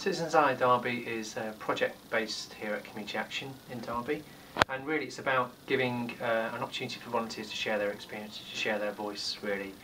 Citizens Eye Derby is a project based here at Community Action in Derby and really it's about giving uh, an opportunity for volunteers to share their experiences, to share their voice really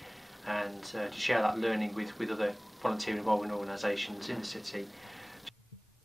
and uh, to share that learning with, with other volunteer involving organisations in the city.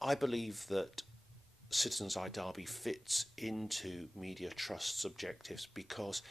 I believe that Citizens Eye Derby fits into Media Trust's objectives because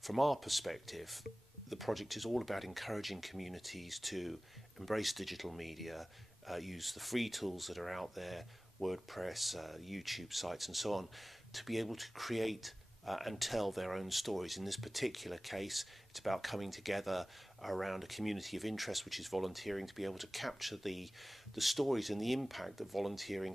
from our perspective the project is all about encouraging communities to embrace digital media, uh, use the free tools that are out there, WordPress, uh, YouTube sites and so on, to be able to create uh, and tell their own stories. In this particular case, it's about coming together around a community of interest, which is volunteering, to be able to capture the, the stories and the impact that volunteering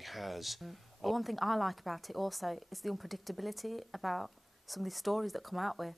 has. Mm. Well, one thing I like about it also is the unpredictability about some of these stories that come out with.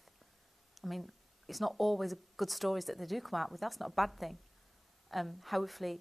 I mean, it's not always good stories that they do come out with. That's not a bad thing. Um, hopefully,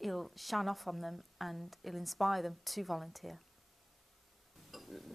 it'll shine off on them and it'll inspire them to volunteer.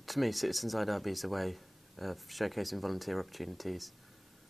To me, Citizens Derby is a way of showcasing volunteer opportunities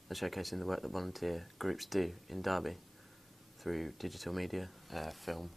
and showcasing the work that volunteer groups do in Derby through digital media, uh, film,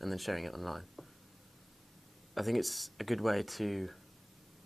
and then sharing it online. I think it's a good way to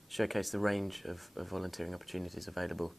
showcase the range of, of volunteering opportunities available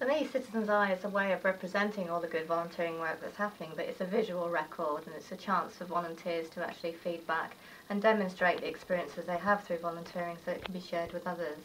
For me, Citizens Eye is a way of representing all the good volunteering work that's happening, but it's a visual record and it's a chance for volunteers to actually feedback and demonstrate the experiences they have through volunteering so it can be shared with others.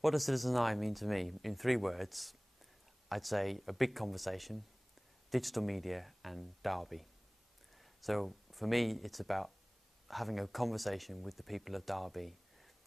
What does Citizen's Eye mean to me? In three words, I'd say a big conversation, digital media and Derby. So for me, it's about having a conversation with the people of Derby.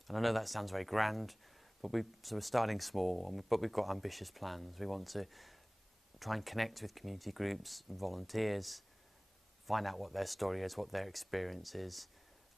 And I know that sounds very grand, but we so we're starting small, but we've got ambitious plans. We want to try and connect with community groups, volunteers, find out what their story is, what their experience is,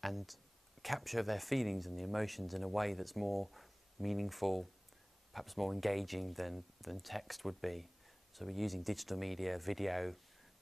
and capture their feelings and the emotions in a way that's more meaningful, perhaps more engaging than, than text would be. So we're using digital media, video,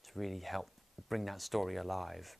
to really help bring that story alive.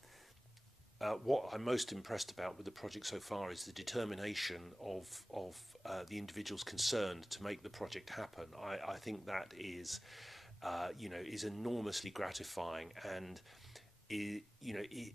Uh, what I'm most impressed about with the project so far is the determination of of uh, the individuals concerned to make the project happen. I, I think that is, uh, you know, is enormously gratifying, and it, you know, it,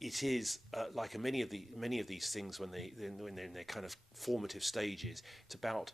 it is uh, like many of the many of these things when they when they're in their kind of formative stages. It's about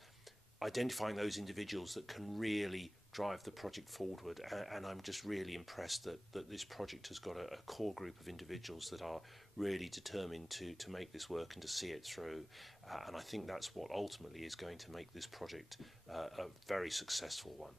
identifying those individuals that can really drive the project forward and I'm just really impressed that, that this project has got a, a core group of individuals that are really determined to, to make this work and to see it through uh, and I think that's what ultimately is going to make this project uh, a very successful one.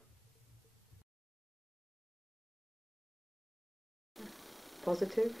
Positive,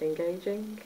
engaging,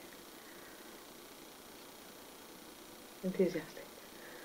enthusiastic.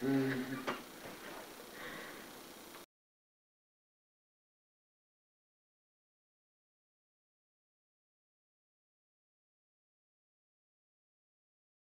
Mm.